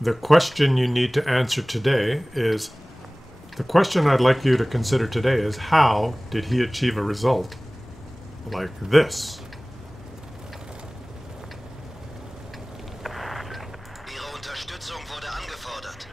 The question you need to answer today is the question I'd like you to consider today is how did he achieve a result like this? Ihre Unterstützung wurde angefordert.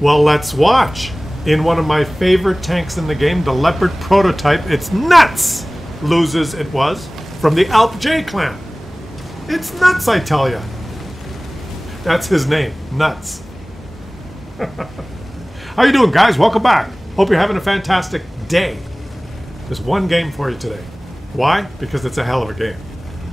Well, let's watch. In one of my favorite tanks in the game, the Leopard prototype, it's nuts! Loses, it was, from the Alp J clan. It's nuts, I tell ya. That's his name, Nuts. How you doing, guys? Welcome back. Hope you're having a fantastic day. There's one game for you today. Why? Because it's a hell of a game.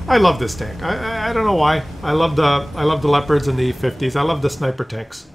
I love this tank. I, I, I don't know why. I love the I love the leopards and the E50s. I love the sniper tanks.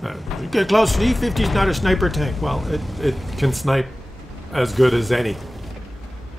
Uh, you get close. The E50 is not a sniper tank. Well, it, it can snipe as good as any.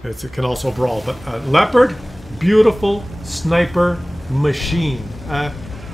It's, it can also brawl. But uh, leopard, beautiful sniper machine. Uh,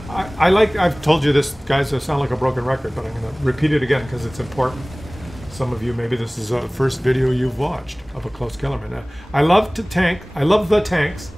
I, I like. I've told you this, guys. I sound like a broken record, but I'm going to repeat it again because it's important. Some of you, maybe this is the first video you've watched of a Claus Kellerman. Uh, I love to tank. I love the tanks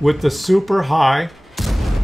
with the super high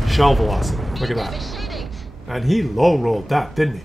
shell velocity. Look at that. And he low rolled that, didn't he?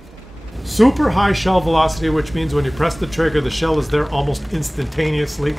Super high shell velocity, which means when you press the trigger, the shell is there almost instantaneously.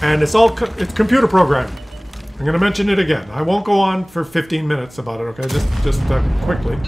And it's all co- it's computer programmed. I'm going to mention it again. I won't go on for 15 minutes about it. Okay, just just uh, quickly.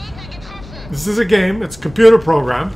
This is a game. It's computer program.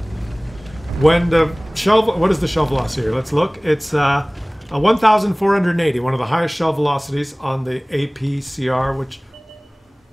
When the shell, what is the shell velocity here? Let's look. It's uh, a 1,480, one of the highest shell velocities on the APCR, which,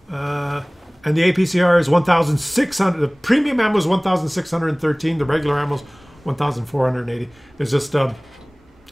uh, and the APCR is 1,600. The premium ammo is 1,613. The regular ammo is 1,480. There's just a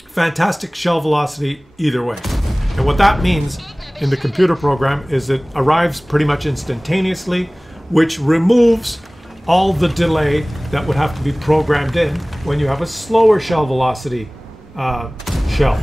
fantastic shell velocity either way. And what that means in the computer program is it arrives pretty much instantaneously, which removes all the delay that would have to be programmed in when you have a slower shell velocity uh, shell.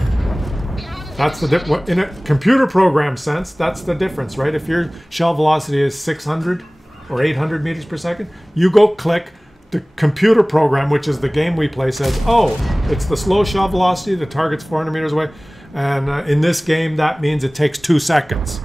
That's the in a computer program sense. That's the difference, right? If your shell velocity is 600 or 800 meters per second, you go click. The computer program, which is the game we play, says, "Oh, it's the slow shell velocity. The target's 400 meters away, and uh, in this game, that means it takes two seconds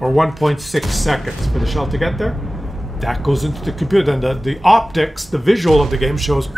or 1.6 seconds for the shell to get there. That goes into the computer. Then the, the optics, the visual of the game shows,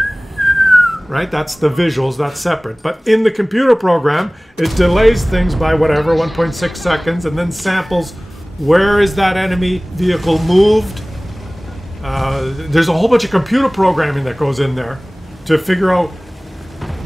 right? That's the visuals, that's separate. But in the computer program, it delays things by whatever, 1.6 seconds, and then samples where is that enemy vehicle moved. Uh, there's a whole bunch of computer programming that goes in there to figure out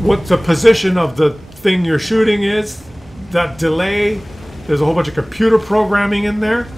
what the position of the thing you're shooting is, that delay. There's a whole bunch of computer programming in there.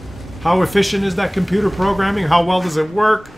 How efficient is that computer programming? How well does it work?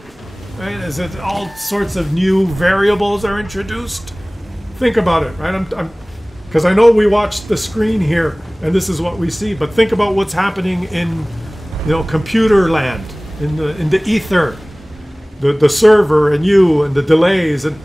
Right? Is it all sorts of new variables are introduced? Think about it, right? I'm, because I know we watch the screen here and this is what we see, but think about what's happening in, you know, computer land, in the in the ether, the the server and you and the delays and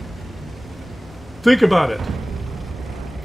think about it.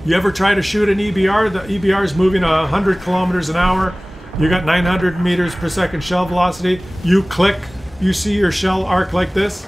You ever try to shoot an EBR? The EBR is moving 100 kilometers an hour. You got 900 meters per second shell velocity. You click, you see your shell arc like this.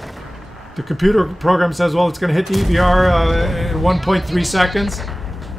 The computer program says, well, it's going to hit the EBR uh, in 1.3 seconds.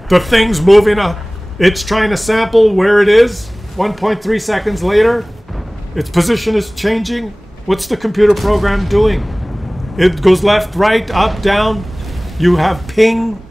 The thing's moving, a, it's trying to sample where it is. 1.3 seconds later, its position is changing. What's the computer program doing? It goes left, right, up, down. You have ping,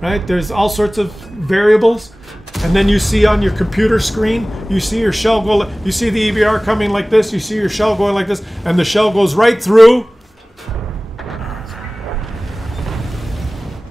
right? There's all sorts of variables. And then you see on your computer screen, you see your shell go, you see the EBR coming like this, you see your shell going like this, and the shell goes right through.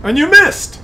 And you missed.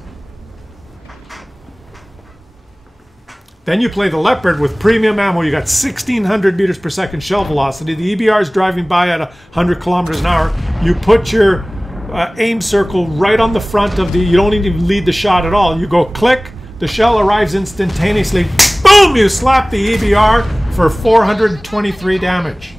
Then you play the Leopard with premium ammo. You got 1600 meters per second shell velocity. The EBR is driving by at 100 kilometers an hour. You put your uh, aim circle right on the front of the. You don't even lead the shot at all. You go click. The shell arrives instantaneously. Boom! You slap the EBR for 423 damage.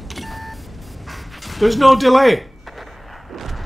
There's no delay.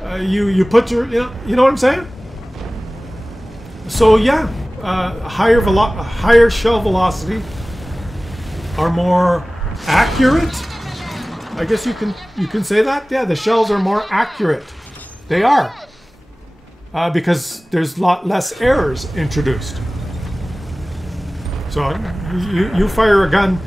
Uh, you you put your you know, you know what I'm saying? So yeah, uh, higher higher shell velocity are more accurate. I guess you can you can say that. Yeah, the shells are more accurate. They are uh, because there's a lot less errors introduced. So you, you fire a gun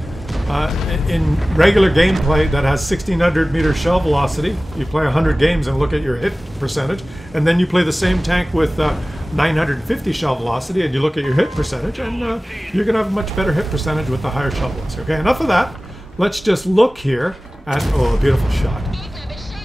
uh, in regular gameplay that has 1600 meter shell velocity, you play 100 games and look at your hit percentage, and then you play the same tank with uh, 950 shell velocity and you look at your hit percentage, and uh, you're going to have a much better hit percentage with the higher shell velocity. Okay, enough of that. Let's just look here at, oh, a beautiful shot.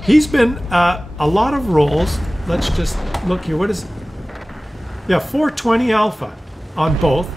He's been uh, a lot of rolls. Let's just look here. What is, yeah, 420 alpha on both.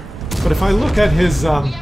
But if I look at his um,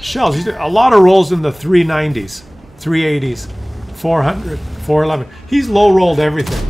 shells, he's a lot of rolls in the 390s, 380s, 400, 411. He's low rolled everything.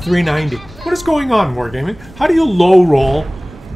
390. What is going on, Wargaming? How do you low roll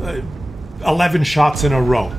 uh, 11 shots in a row?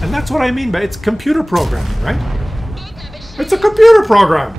And that's what I mean by it's computer programming, right? It's a computer program.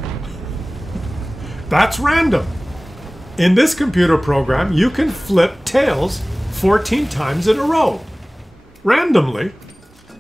That's random. In this computer program, you can flip tails 14 times in a row. Randomly.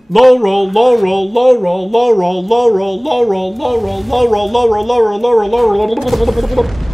Low roll, low roll, low roll, low roll, low roll, low roll, low roll, low roll, low roll, low roll, low roll, low roll.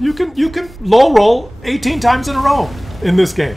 You can you can low roll 18 times in a row in this game.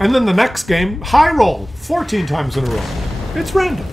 And then the next game, high roll 14 times in a row. It's random.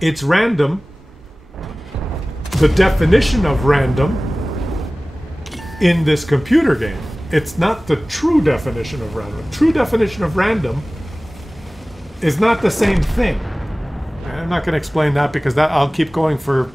It's random. The definition of random in this computer game. It's not the true definition of random. True definition of random is not the same thing. I'm not going to explain that because that I'll keep going for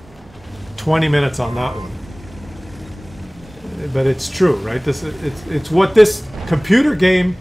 20 minutes on that one. But it's true, right? This it's it's what this computer game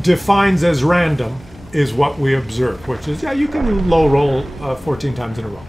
defines as random is what we observe, which is yeah, you can low roll uh, 14 times in a row.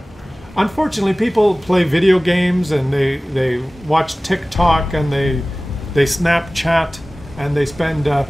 Unfortunately, people play video games and they they watch TikTok and they they Snapchat and they spend uh,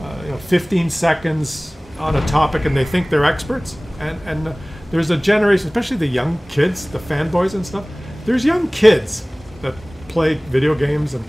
uh, you know, 15 seconds on a topic and they think they're experts. And and there's a generation, especially the young kids, the fanboys and stuff. There's young kids that play video games and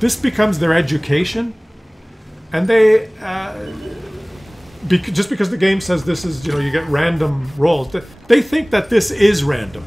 this becomes their education, and they. Uh, bec- just because the game says this is, you know, you get random rolls, they, think that this is random.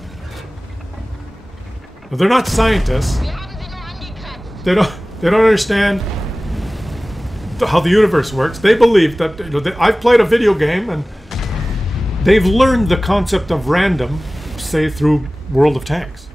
They're not scientists. They don't. They don't understand how the universe works. They believe that you know, they, I've played a video game and they've learned the concept of random, say through World of Tanks.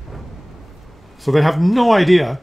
So they have no idea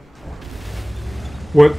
what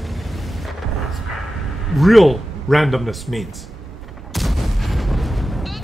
real randomness means.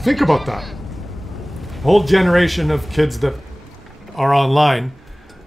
Think about that. Whole generation of kids that are online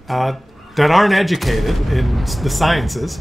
uh, that aren't educated in the sciences,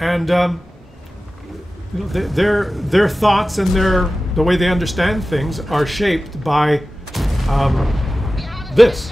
and um, you know, th- their their thoughts and their the way they understand things are shaped by um, this.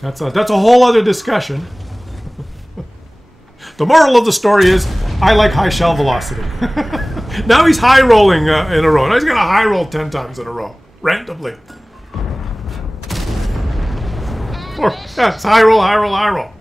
That's a that's a whole other discussion. the moral of the story is, I like high shell velocity. now he's high rolling uh, in a row. Now he's gonna high roll ten times in a row randomly. Or yes, high roll, high roll, high roll.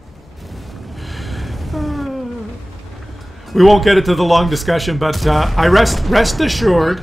We won't get into the long discussion, but uh, I rest rest assured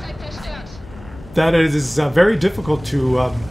that it is uh, very difficult to um,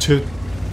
to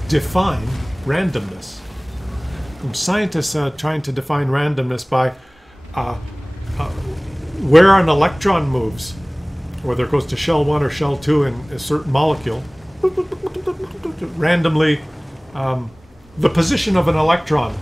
define randomness. And scientists are trying to define randomness by uh, uh, where an electron moves, whether it goes to shell one or shell two in a certain molecule, randomly um, the position of an electron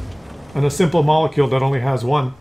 in a simple molecule that only has one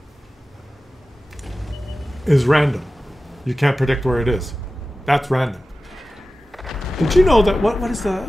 is random. You can't predict where it is. That's random. Did you know that what what is the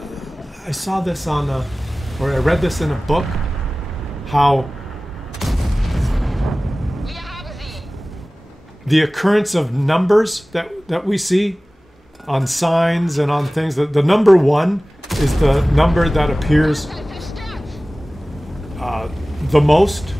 I saw this on a, or I read this in a book how the occurrence of numbers that that we see on signs and on things that the number 1 is the number that appears uh, the most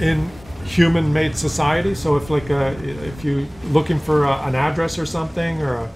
in human-made society. So if like a, if you looking for a, an address or something or a,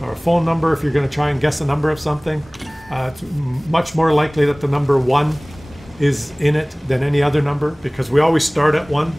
or a phone number, if you're going to try and guess a number of something, uh, it's much more likely that the number one is in it than any other number because we always start at one.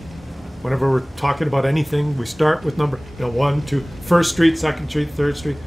Whenever we're talking about anything, we start with number you know one, two, first street, second street, third street,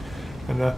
and uh,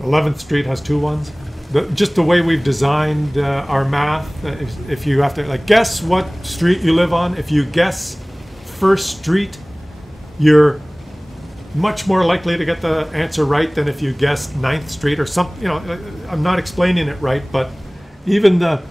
11th Street has two ones. The, just the way we've designed uh, our math, uh, if, you have to, like, guess what street you live on, if you guess first street, you're much more likely to get the answer right than if you guessed Ninth Street or some. You know, I'm not explaining it right, but even the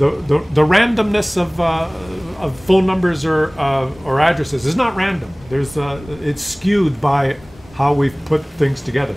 the, the, the randomness of, uh, of phone numbers or, uh, or addresses is not random. There's, uh, it's skewed by how we've put things together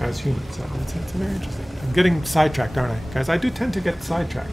as humans. It's, it's very interesting. I'm getting sidetracked, aren't I? Guys, I do tend to get sidetracked.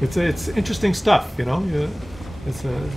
It's, it's interesting stuff, you know? It's a,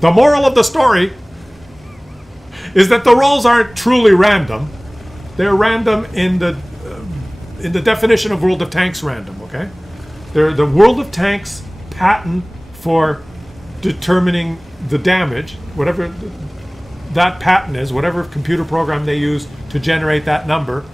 the moral of the story is that the rolls aren't truly random. They're random in the, uh, in the definition of World of Tanks random, okay? They're the World of Tanks patent for determining the damage, whatever that patent is, whatever computer program they use to generate that number,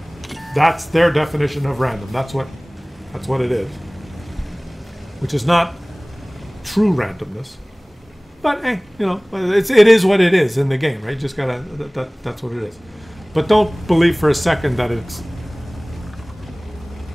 that's their definition of random. That's what that's what it is. Which is not true randomness. But hey, you know, it's it is what it is in the game, right? You just gotta that, that that's what it is. But don't believe for a second that it's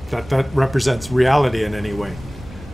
that that represents reality in any way.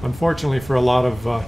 Unfortunately, for a lot of uh,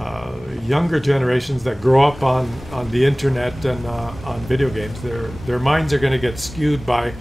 uh, younger generations that grow up on, on the internet and uh, on video games, their their minds are going to get skewed by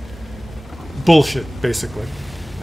bullshit, basically,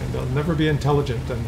and they'll never be intelligent, and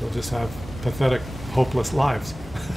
they'll just have pathetic, hopeless lives.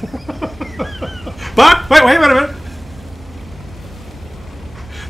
but wait, wait, wait a minute.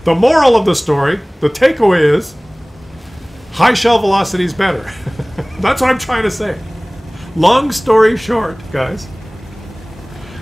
The moral of the story, the takeaway is high shell velocity is better. That's what I'm trying to say. Long story short, guys,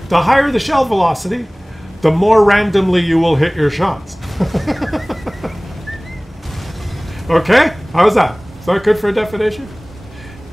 the higher the shell velocity, the more randomly you will hit your shots. okay? How's that? Is that good for a definition?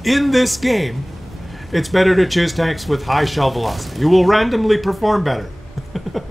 In this game, it's better to choose tanks with high shell velocity. You will randomly perform better.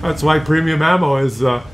That's why premium ammo is, uh,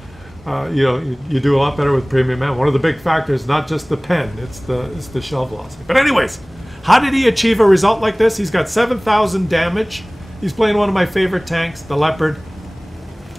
uh, you know, you, you do a lot better with premium ammo. One of the big factors, not just the pen, it's the it's the shell velocity. But anyways, how did he achieve a result like this? He's got 7,000 damage. He's playing one of my favorite tanks, the Leopard.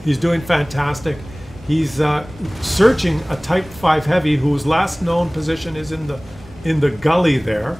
He's doing fantastic. He's uh, searching a Type 5 Heavy whose last known position is in the in the gully there.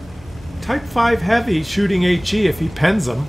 Type 5 Heavy shooting HE, if he pens him,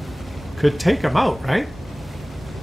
could take him out, right?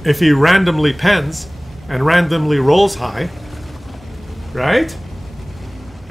If he randomly pens and randomly rolls high, right?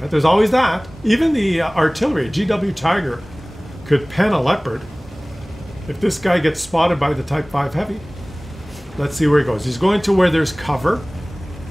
There's always that. Even the uh, artillery, GW Tiger, could pen a Leopard. If this guy gets spotted by the Type 5 Heavy, let's see where he goes. He's going to where there's cover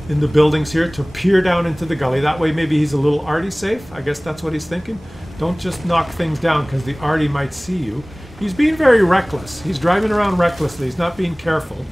in the buildings here to peer down into the gully. That way, maybe he's a little arty safe. I guess that's what he's thinking. Don't just knock things down because the arty might see you. He's being very reckless. He's driving around recklessly. He's not being careful.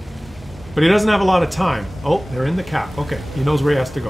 But he doesn't have a lot of time. Oh, they're in the cap. Okay, he knows where he has to go.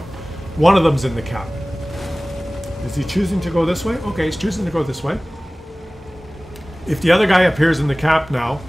One of them's in the cap. Is he choosing to go this way? Okay, he's choosing to go this way. If the other guy appears in the cap now,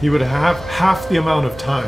he would have half the amount of time.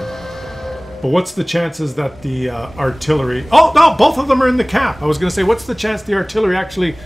But what's the chances that the uh, artillery... Oh, no, both of them are in the cap. I was going to say, what's the chance the artillery actually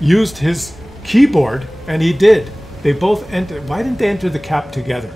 used his keyboard? And he did. They both entered... Why didn't they enter the cap together?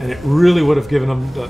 And it really would have given them the,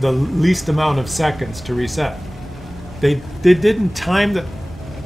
the least amount of seconds to reset. They, they didn't time the...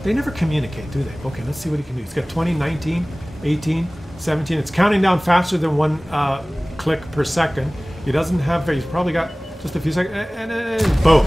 They never communicate, do they? Okay, let's see what he can do. He's got 20, 19, 18, 17. It's counting down faster than one uh, click per second. He doesn't have... He's probably got just a few seconds. And, and, and boom.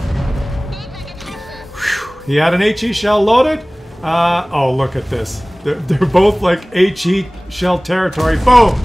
Whew. He had an HE shell loaded. Uh, oh, look at this. They're, they're both like HE shell territory. Boom.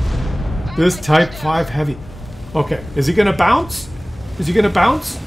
This Type 5 heavy. Okay, is he going to bounce? Is he to bounce?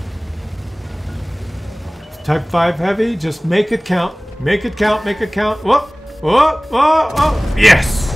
Type 5 heavy, just make it count. Make it count, make it count. Whoop, whoop, whoop, whoop. Yes!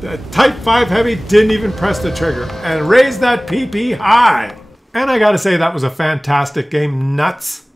The Type 5 Heavy didn't even press the trigger and raised that PP high. And I gotta say, that was a fantastic game. Nuts.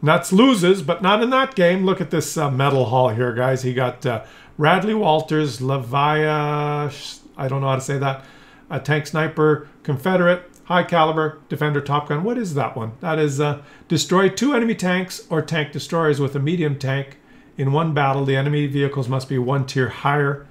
Nuts loses, but not in that game. Look at this uh, medal haul here, guys. He got uh, Radley Walters, Levia, I don't know how to say that, a tank sniper, Confederate, high caliber, defender, top gun. What is that one? That is uh, destroy two enemy tanks or tank destroyers with a medium tank in one battle. The enemy vehicles must be one tier higher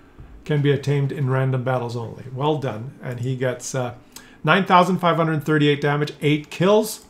can be attained in random battles only. Well done. And he gets uh, 9,538 damage, 8 kills.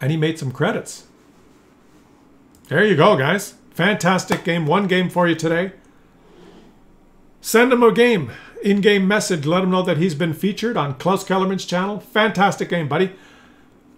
And he made some credits. There you go, guys. Fantastic game. One game for you today. Send him a game, in-game message. Let him know that he's been featured on Claus Kellerman's channel. Fantastic game, buddy.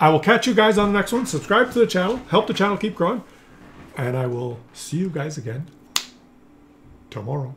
I will catch you guys on the next one. Subscribe to the channel. Help the channel keep growing. And I will see you guys again tomorrow.